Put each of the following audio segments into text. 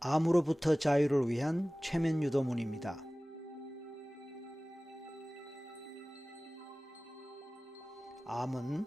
암으로부터 자유를 위한 최면 유도문입니다. 암은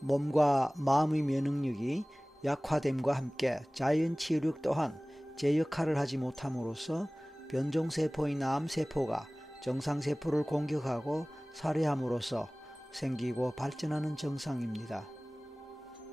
몸과 마음의 면역력이 약화됨과 함께 자연 치유력 또한 제 역할을 하지 못함으로써 변종세포인 암세포가 정상세포를 공격하고 살해함으로써 생기고 발전하는 정상입니다.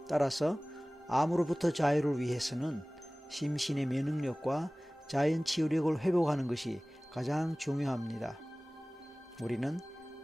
따라서 암으로부터 자유를 위해서는 심신의 면역력과 자연 치유력을 회복하는 것이 가장 중요합니다. 우리는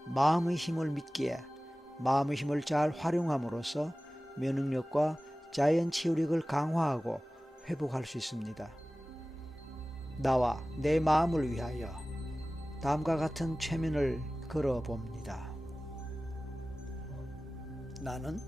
마음의 힘을 믿기에 마음의 힘을 잘 활용함으로써 면역력과 자연 치유력을 강화하고 회복할 수 있습니다. 나와 내 마음을 위하여 다음과 같은 최면을 걸어 봅니다. 나는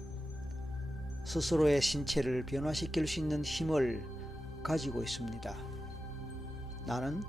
스스로의 신체를 변화시킬 수 있는 힘을 가지고 있습니다. 나는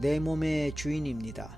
내 몸의 주인입니다.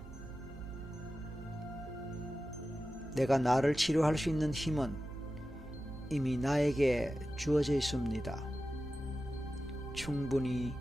내가 나를 치료할 수 있는 힘은 이미 나에게 주어져 있습니다. 충분히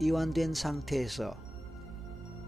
이완된 상태에서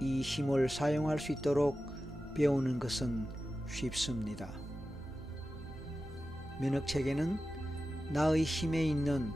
이 힘을 사용할 수 있도록 배우는 것은 쉽습니다. 면역체계는 나의 힘에 있는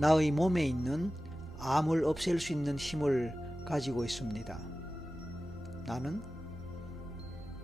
나의 몸에 있는 암을 없앨 수 있는 힘을 가지고 있습니다. 나는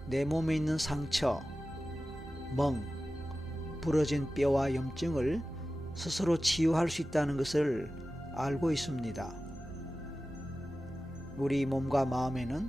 내 몸에 있는 상처, 멍, 부러진 뼈와 염증을 스스로 치유할 수 있다는 것을 알고 있습니다. 우리 몸과 마음에는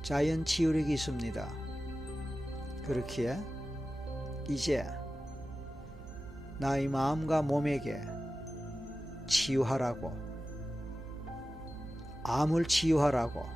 자연 치유력이 있습니다. 그렇기에 이제 나의 마음과 몸에게 치유하라고, 암을 치유하라고,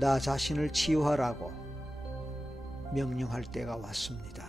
나 자신을 치유하라고, 명령할 때가 왔습니다.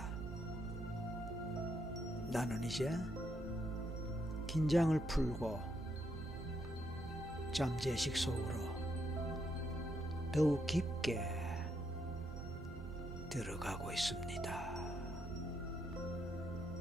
나는 이제 긴장을 풀고 잠재식 속으로 더욱 깊게 들어가고 있습니다.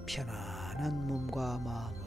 편안한 몸과 마음으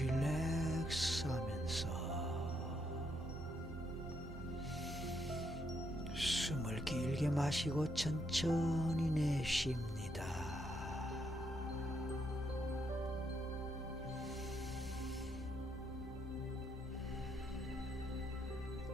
릴렉스 하면서 숨을 길게 마시고 천천히 내쉽니다.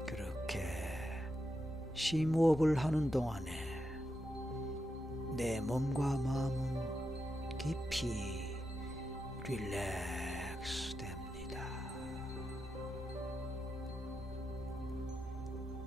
그렇게 심호흡을 하는 동안에 내 몸과 마음은 깊이 릴렉스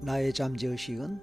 나의 잠재의식은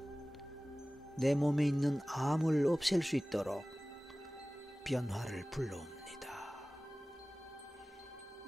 내 몸에 있는 암을 없앨 수 있도록 변화를 불러옵니다.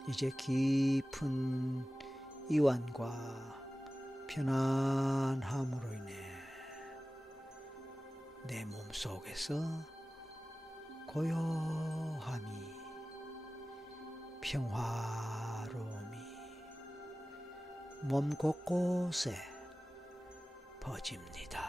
이제 깊은 이완과 편안함으로 인해 내 몸 속에서 고요함이 평화로움이 몸 곳곳에 퍼집니다.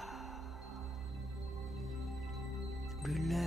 릴렉스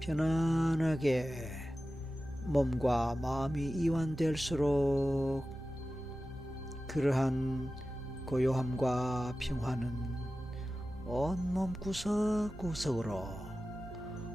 편안하게 몸과 마음이 이완될수록 그러한 고요함과 평화는 온몸 구석구석으로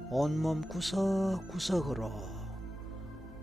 온몸 구석구석으로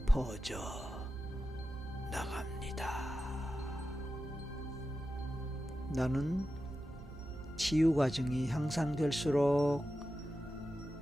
퍼져 나는 치유 과정이 향상될수록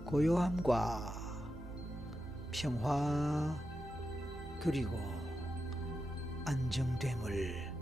고요함과 평화 그리고 안정됨을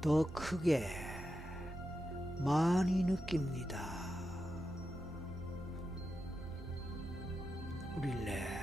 더 크게 많이 느낍니다. 릴렉스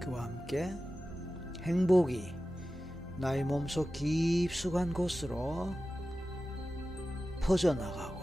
그와 함께 행복이 나의 몸속 깊숙한 곳으로 퍼져나가고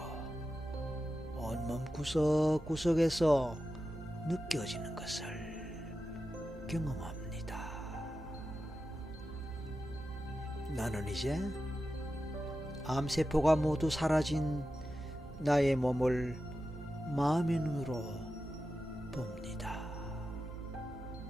온몸 구석구석에서 느껴지는 것을 경험합니다. 나는 이제 암세포가 모두 사라진 나의 몸을 마음의 눈으로 봅니다.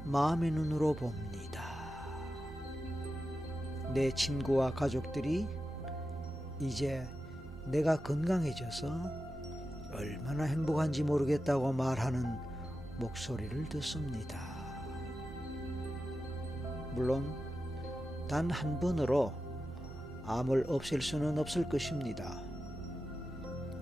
마음의 눈으로 봅니다. 내 친구와 가족들이 이제 내가 건강해져서 얼마나 행복한지 모르겠다고 말하는 목소리를 듣습니다. 물론 단 한 번으로 암을 없앨 수는 없을 것입니다.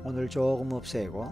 오늘 조금 없애고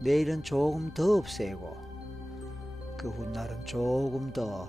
내일은 조금 더 없애고 그 훗날은 조금 더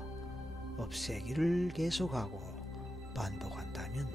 없애기를 계속하고 반복한다면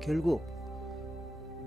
결국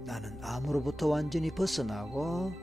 나는 암으로부터 완전히 벗어나고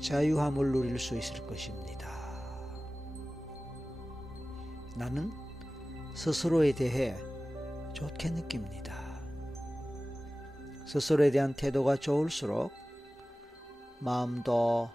자유함을 누릴 수 있을 것입니다. 나는 스스로에 대해 좋게 느낍니다. 스스로에 대한 태도가 좋을수록 마음도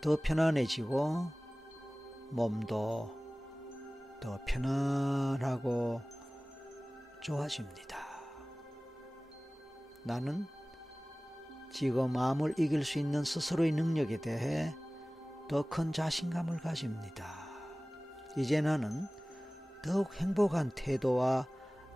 더 편안해지고 몸도 더 편안하고 좋아집니다. 나는 지금 마음을 이길 수 있는 스스로의 능력에 대해 더 큰 자신감을 가집니다. 이제 나는 더욱 행복한 태도와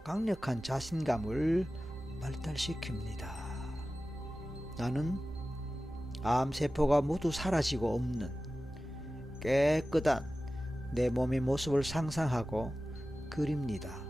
강력한 자신감을 발달시킵니다. 나는 암세포가 모두 사라지고 없는 깨끗한 내 몸의 모습을 상상하고 그립니다.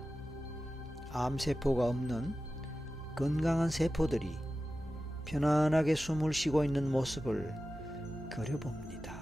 암세포가 없는 건강한 세포들이 편안하게 숨을 쉬고 있는 모습을 그려봅니다.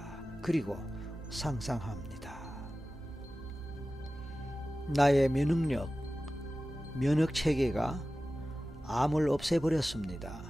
그리고 상상합니다. 나의 면역력, 면역 체계가 암을 없애버렸습니다.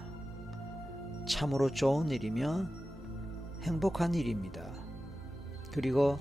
참으로 좋은 일이며 행복한 일입니다. 그리고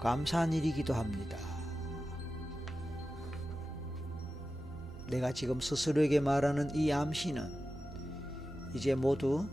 감사한 일이기도 합니다. 내가 지금 스스로에게 말하는 이 암시는 이제 모두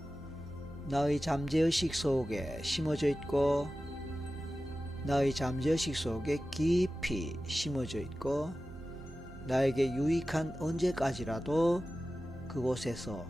나의 잠재의식 속에 심어져 있고 나의 잠재의식 속에 깊이 심어져 있고 나에게 유익한 언제까지라도 그곳에서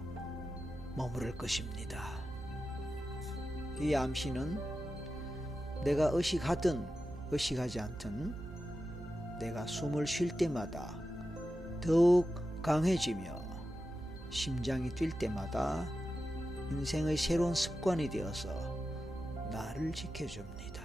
머무를 것입니다. 이 암시는 내가 의식하든 의식하지 않든 내가 숨을 쉴 때마다 더욱 강해지며 심장이 뛸 때마다 인생의 새로운 습관이 되어서 나를 지켜줍니다.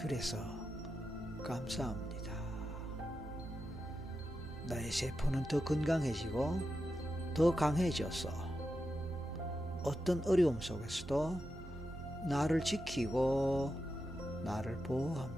그래서 감사합니다. 나의 세포는 더 건강해지고 더 강해져서 어떤 어려움 속에서도 나를 지키고 나를 보호합니다.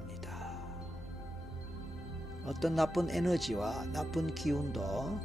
어떤 나쁜 에너지와 나쁜 기운도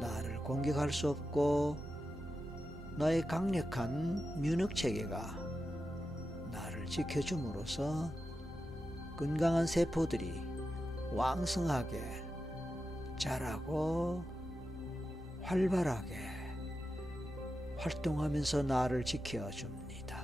나를 공격할 수 없고 나의 강력한 면역 체계가 나를 지켜줌으로써 건강한 세포들이 왕성하게 자라고 활발하게 활동하면서 나를 지켜줍니다.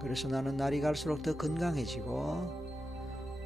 그래서 나는 날이 갈수록 더 건강해지고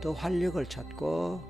더 활력을 찾고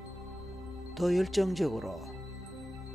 더 열정적으로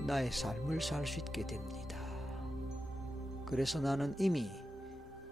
나의 삶을 살 수 있게 됩니다. 그래서 나는 이미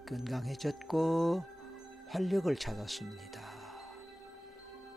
건강해졌고 활력을 찾았습니다.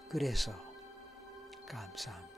그래서 감사합니다.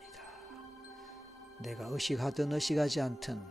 내가 의식하든 의식하지 않든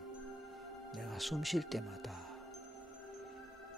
내가 숨 쉴 때마다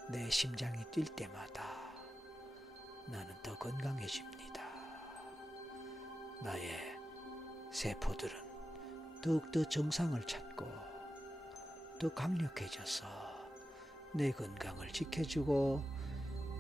내 심장이 뛸 때마다 나는 더 건강해집니다. 나의 세포들은 더욱더 정상을 찾고 더 강력해져서 내 건강을 지켜주고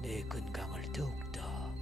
내 건강을 더욱더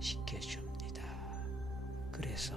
증진시켜줍니다. 그래서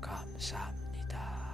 감사합니다.